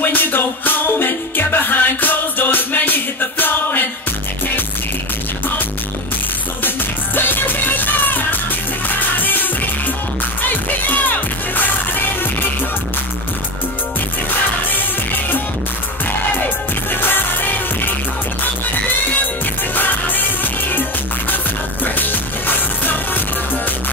when you go home and get behind closed doors, man, you hit the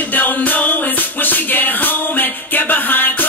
you don't know is when she get home and get behind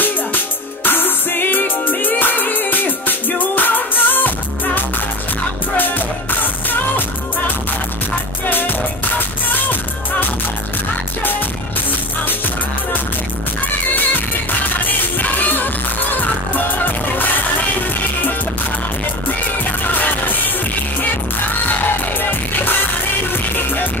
so,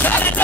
fresh,